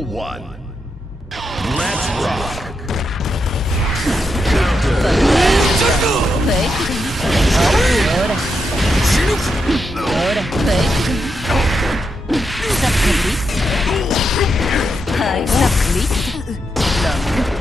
Duel 1. Let's rock.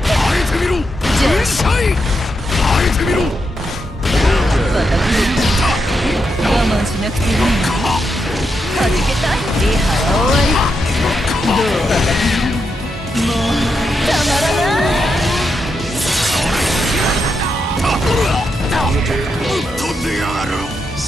フ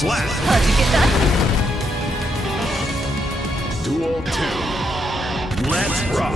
Slap はじけたい Duel 2 Let's rock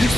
リ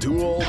Duel 3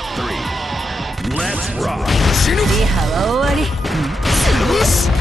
Let's rock 死ぬリハは終わり。よしこっ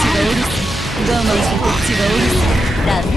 ちがうるさい我慢してこっちがうるさいダメ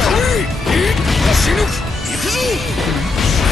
はい死ぬ行くぞ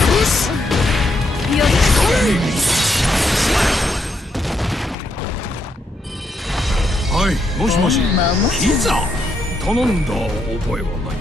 よしよはいもしもし。いざ。頼んだ覚えはない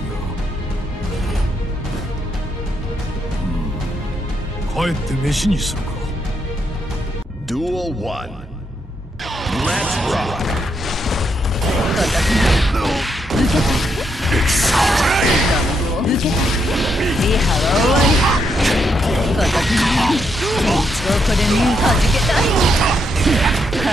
が。帰って飯にするか。Duel 1. Let's rock! It's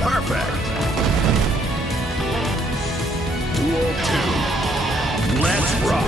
Perfect! Duel 2 Let's rock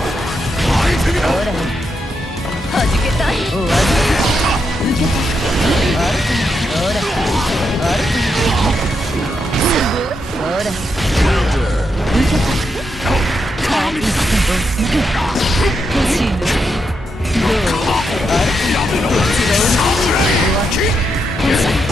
あ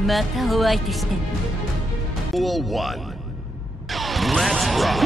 またお相手してね Duel 1 Let's rock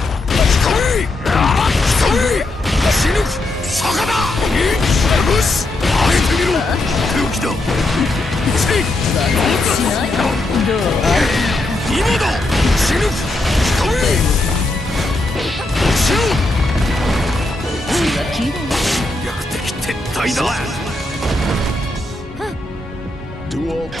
Duel 2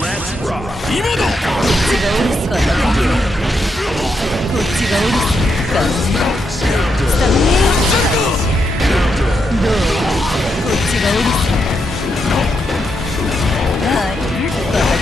Let's rock! 今だ!こっちがうるさいこっちがうるさい感じスタッフどうこっちがうるさいはい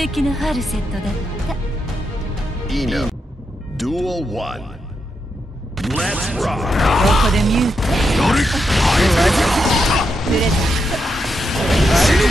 敵なファルセットだった。いいなワンここでミュート。やれ死ぬ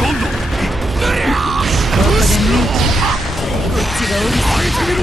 バンドここでミュート。こっちが降りてく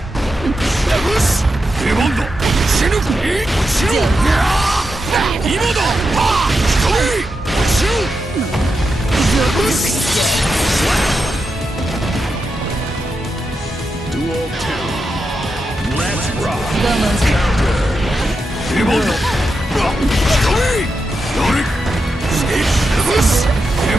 る。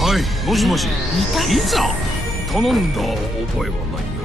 はいもしもし。頼んだ覚えはないが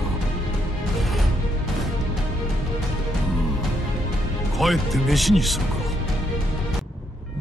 帰って飯にするか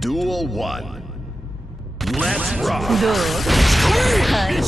Duel 1. Let's rock. どうはいフ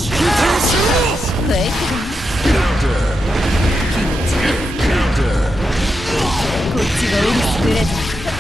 ェイク Counter. こっちリスプレゼント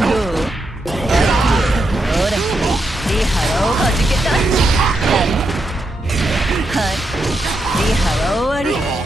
どうほらリハははじけたはいはいリハは終わり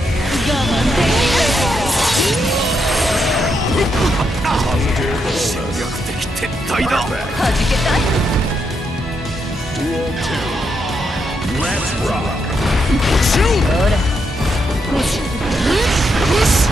戦略的撤退だ。はじけたい Let's rock. ほら星もっよし。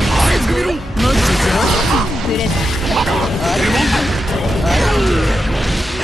あえてみろと上手プレゼントあらあら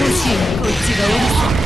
欲し。いこっちがオリス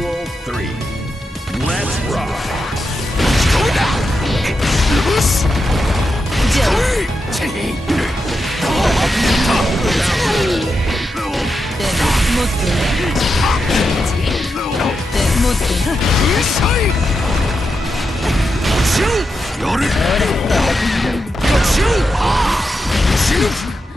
Duel 3. Let's rock.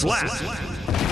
光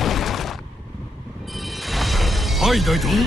はい大統領。え？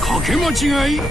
かけ間違い？一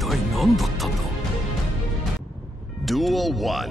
体何だったんだ？Duel 1.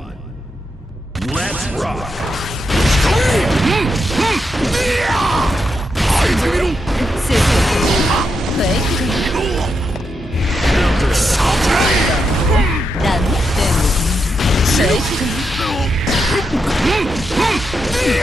Let's rock.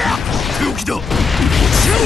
あイク手置きだ落ちろ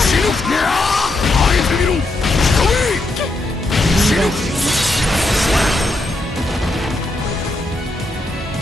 死ぬあえてみろ光死ぬ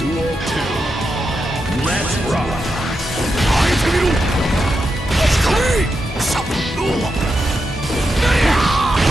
Duel 2. Let's rock. あえてみろ光さお落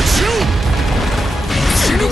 ちろ死ぬ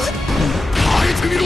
あえてみろ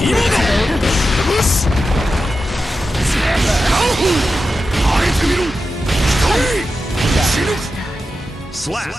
今だよし Slap.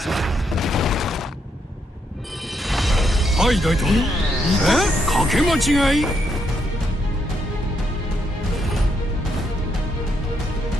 はい大統領。え？かけ間違い？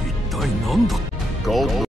一体何だ？Gold